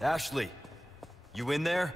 Ashley, you in there?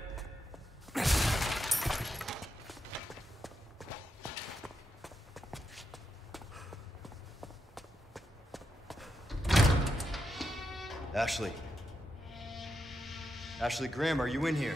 Ashley. Ashley Graham, are you in here?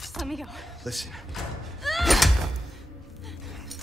Just let me go. Listen.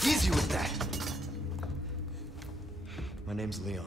Easy with that. My name's Leon.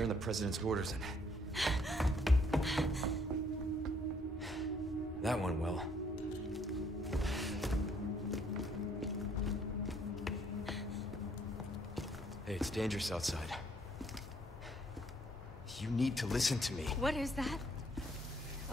I'm hearing the president's orders and... That went well. Hey, it's dangerous outside. You need to listen to me. What is that?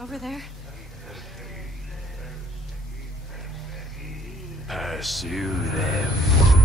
Over there? Pursue them.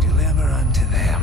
Deliver unto them.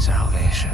Salvation.